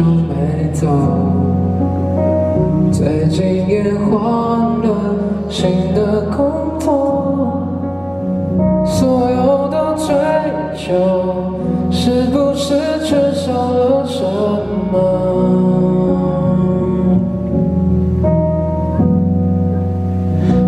就没走最近也换了新的工作所有的追求是不是缺少了什么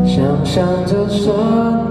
想象着生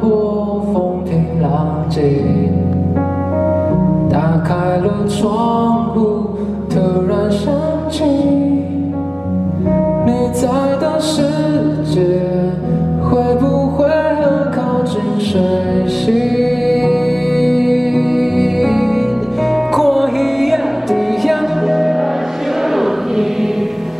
活风平浪静打开了窗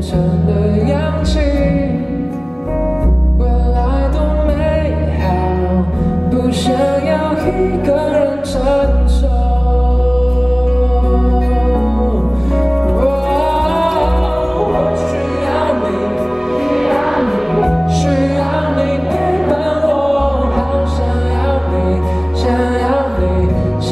成了氧气，未来多美好，不想要一个人承受。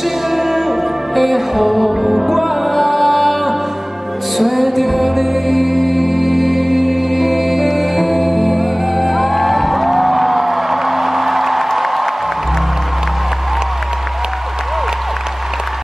She